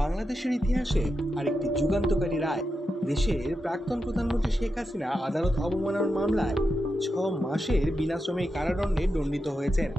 বাংলাদেশের ইতিহাসে আরেকটি যুগান্তকারী রায়। দেশের প্রাক্তন প্রধানমন্ত্রী শেখ হাসিনা আদালত অবমাননার মামলায় ছ মাসের বিনাশ্রমে কারাদণ্ডে দণ্ডিত হয়েছেন।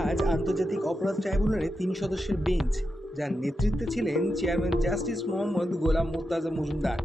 আজ আন্তর্জাতিক অপরাধ ট্রাইব্যুনালে তিন সদস্যের বেঞ্চ, যার নেতৃত্বে ছিলেন চেয়ারম্যান জাস্টিস মোহাম্মদ গোলাম মোর্তাজা মজুমদার।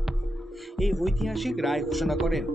এই ঐতিহাসিক রায় ঘোষণা করেন।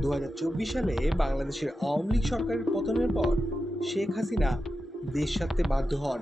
দু হাজার চব্বিশ সালে বাংলাদেশের আওয়ামী লীগ সরকারের পতনের পর শেখ হাসিনা দেশ ছাড়তে বাধ্য হন।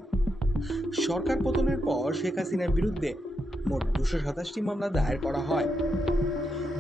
সরকার পতনের পর শেখ হাসিনার বিরুদ্ধে মোট দুশো সাতাশটি মামলা দায়ের করা হয়।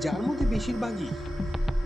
যার মধ্যে বেশিরভাগই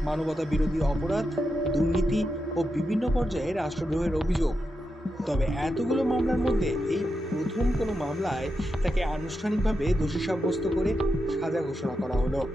মানবতা বিরোধী অপরাধ, দুর্নীতি ও বিভিন্ন পর্যায়ে রাষ্ট্রদ্রোহের অভিযোগ। তবে এতগুলো মামলার মধ্যে এই প্রথম কোনো মামলায় তাকে আনুষ্ঠানিকভাবে দোষী সাব্যস্ত করে সাজা ঘোষণা করা হলো।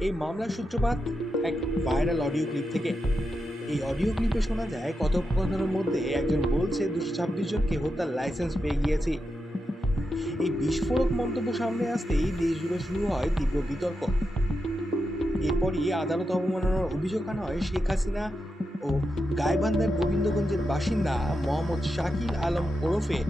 এই মামলার সূত্রপাত এক ভাইরাল অডিও ক্লিপ থেকে। এই অডিও ক্লিপে শোনা যায়, কথোপকথনের মধ্যে একজন বলছে, দুশো ছাব্বিশ জনকে হত্যার লাইসেন্স পেয়ে গিয়েছি। এই বিস্ফোরক মন্তব্য সামনে আসতেই দেশ জুড়ে শুরু হয় তীব্র বিতর্ক। এরপরই আদালত অবমাননার অভিযোগ আনা হয় শেখ হাসিনা ও গাইবান্ধার গোবিন্দগঞ্জের বাসিন্দা মোহাম্মদ শাকিল আলম ওরফে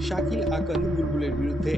শাকিল আকন বুলবুলের বিরুদ্ধে।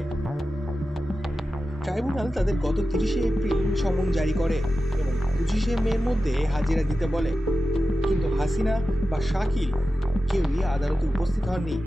ট্রাইব্যুনাল তাদের গত তিরিশে এপ্রিল সমন জারি করে এবং পঁচিশে মের মধ্যে হাজিরা দিতে বলে। কিন্তু হাসিনা বা শাকিল কেউই আদালতে উপস্থিত হননি।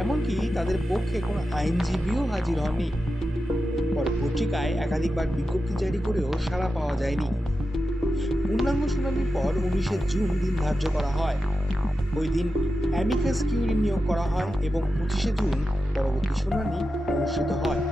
এমনকি তাদের পক্ষে কোনো আইনজীবীও হাজির হননি। পরে পত্রিকায় একাধিকবার বিজ্ঞপ্তি জারি করেও সাড়া পাওয়া যায়নি। পূর্ণাঙ্গ শুনানির পর উনিশে জুন দিন ধার্য করা হয়। ওই দিন অ্যামিকাস কিউরি নিয়োগ করা হয় এবং পঁচিশে জুন পরবর্তী শুনানি অনুষ্ঠিত হয়।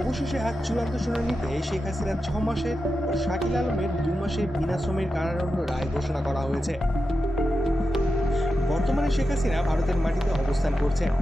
অবশেষে আজ চূড়ান্ত শুনানিতে শেখ হাসিনার ছ মাসের ও শাকিল আলমের দু মাসের বিনাশ্রমের কারাদণ্ড রায় ঘোষণা করা হয়েছে। বর্তমানে শেখ হাসিনা ভারতের মাটিতে অবস্থান করছেন।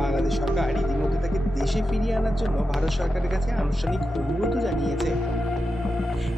বাংলাদেশ সরকার ইতিমধ্যে তাকে দেশে ফিরিয়ে আনার জন্য ভারত সরকারের কাছে আনুষ্ঠানিক অনুরোধ জানিয়েছে।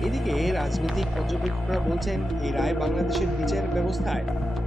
এদিকে রাজনৈতিক পর্যবেক্ষকরা বলছেন, এই রায় বাংলাদেশের বিচার ব্যবস্থায়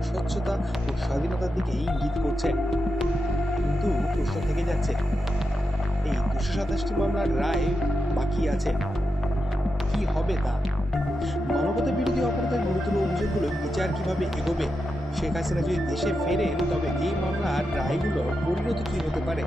স্বচ্ছতা ও স্বাধীনতার দিকে ইঙ্গিত করছে। কিন্তু প্রশ্ন থেকে যাচ্ছে। এই দুশো সাতাশটি মামলার রায় বাকি আছে। কি হবে তা? মানবতা বিরোধী অপরাধের গুরুতর অভিযোগগুলো বিচার কীভাবে এগোবে? শেখ হাসিনা যদি দেশে ফেরেন, তবে এই মামলার রায়গুলো পরিণত কি হতে পারে?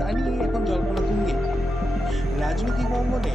তা নিয়ে এখন জল্পনা তুঙ্গে। রাজনৈতিক অঙ্গনে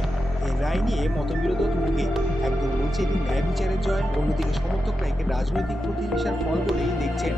রায় নিয়ে মতবিরোধ তুঙ্গে। একদল এটি ন্যায় বিচারের জয়, অন্যদিকে সমর্থকরা একে রাজনৈতিক প্রতিহিংসার ফল বলেই দেখছেন।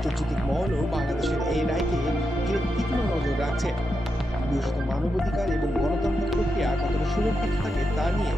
আন্তর্জাতিক মহলও বাংলাদেশের এই রায়কে ঘিরে তীক্ষ্ণ নজর রাখছে। বিশেষত মানবাধিকার এবং গণতান্ত্রিক প্রক্রিয়া কতটা সুরক্ষিত থাকে তা নিয়ে